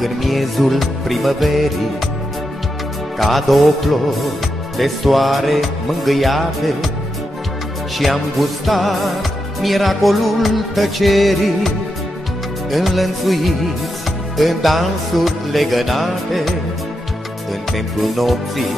în miezul primăverii, ca două flori de soare mângâiate, și am gustat miracolul tăcerii, înlănțuiți în dansuri legănate, în templul nopții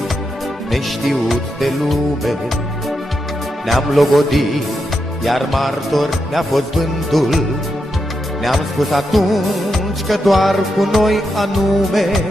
neștiut de lume. Ne-am logodit, iar martor ne-a fost vântul, ne-am spus atunci că doar cu noi anume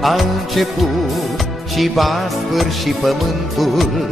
a început și va sfârși pământul.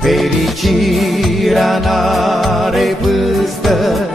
Fericirea n-are vâstă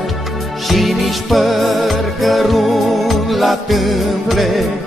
și nici păr cărun la tâmple,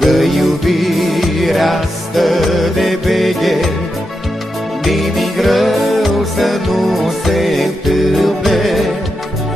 Că iubirea stă de veche, nimic rău să nu se întâmple.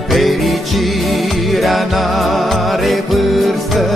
Fericirea n-are vârstă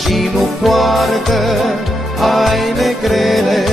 și nu poartă haine grele,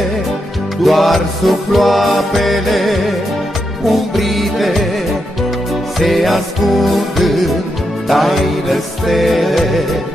doar sub ploapele umbrite se ascund în taină stele.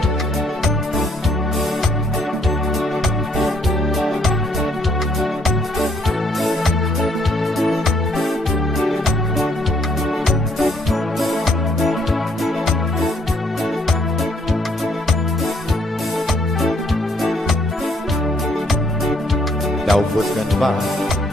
De-au fost cândva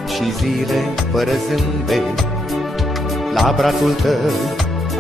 și zile fără zâmbet La brațul tău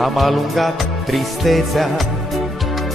am alungat tristețea.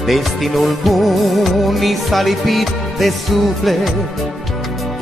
Destinul bun mi s-a lipit de suflet.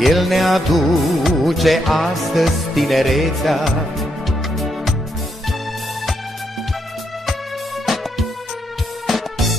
El ne aduce astăzi tinerețea.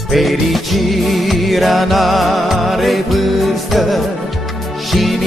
Fericirea n-are vârstă. și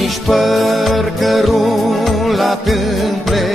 nici păr cărun la tâmple,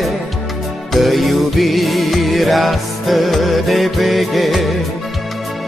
Că iubirea stă de veche,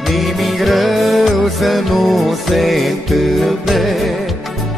Nimic rău să nu se întâmple.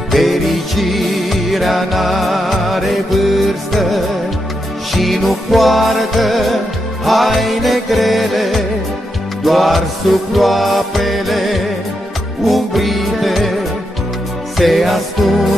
Fericirea n-are vârstă și nu poartă haine grele, Doar sub ploapele umbrite se ascund în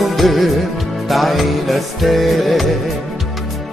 taină stele.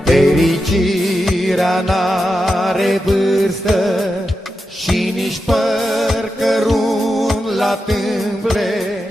Fericirea n-are vârstă și nici păr cărun la tâmple,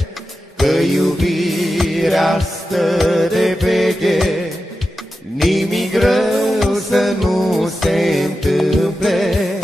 Că iubirea stă de veche, nimic rău să nu se întâmple.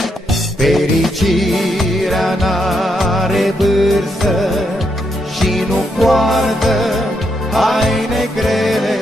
Fericirea n-are vârstă și nu poartă haine grele,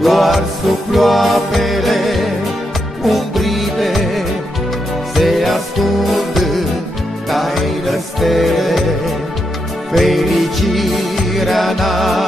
doar sub ploapele umbrite se ascund în taină stele. Fericirea n-are vârstă